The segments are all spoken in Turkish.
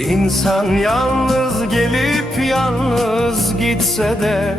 İnsan yalnız gelip yalnız gitse de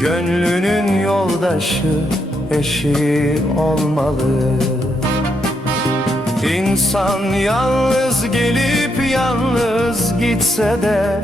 Gönlünün yoldaşı eşi olmalı. İnsan yalnız gelip yalnız gitse de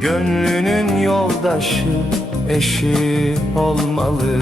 Gönlünün yoldaşı eşi olmalı.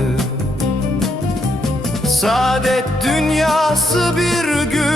Saadet dünyası bir gün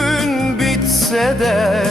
bitse de.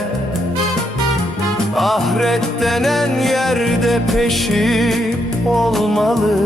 Ahiret denen yerde peşi olmalı.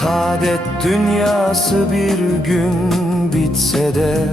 Saadet dünyası bir gün bitse de.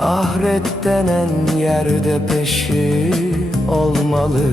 Ahiret denen yerde peşi olmalı.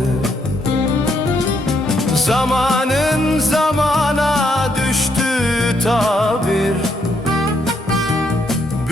Zamanın zamana düştüğü tabir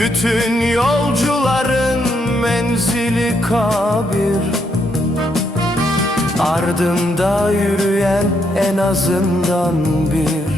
Bütün yolcuların menzili kabir. Ardında yürüyen en azından bir.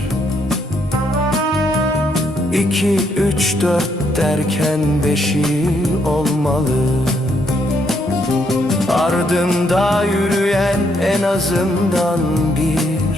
İki, üç, dört derken beşi olmalı. Ardında yürüyen en azından bir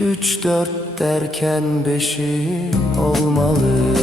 üç, dört derken beşi olmalı.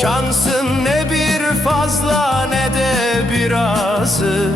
Şansın ne bir fazla ne de birazı.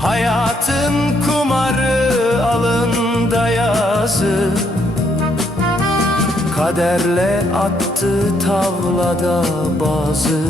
Hayatın kumarı alında yazı. Kaderle attı tavlada bazı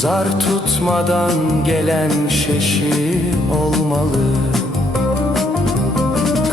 Zar tutmadan gelen şeşi olmalı.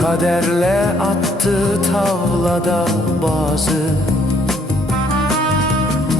Kaderle attı tavlada bazı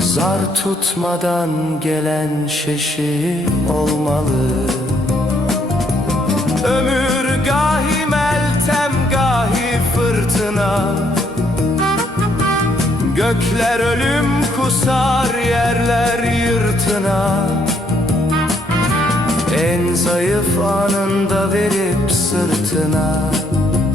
Zar tutmadan gelen şeşi olmalı. Ömür gahi meltem gahi fırtına. Gökler ölüm kusar yırtına En zayıf anında verip sırtına.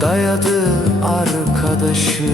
Dayadı arkadaşı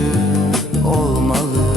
olmalı.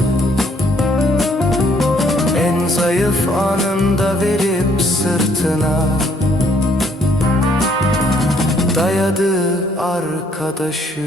En zayıf anında verip sırtına. Dayadı arkadaşı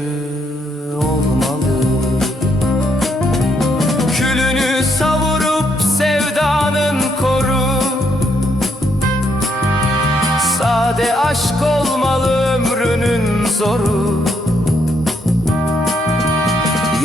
olmalı Sade aşk olmalı ömrünün zoru?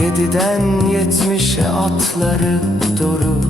Yediden yetmişe atları doğru.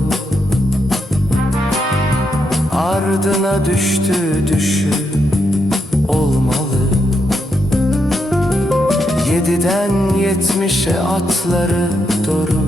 Ardına düştü düşü olmalı. Yediden yetmişe atları doğru.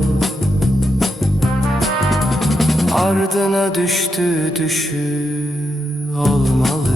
Ardına düştü düşü olmalı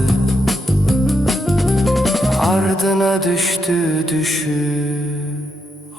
Ardına düştü düşü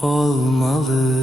olmalı.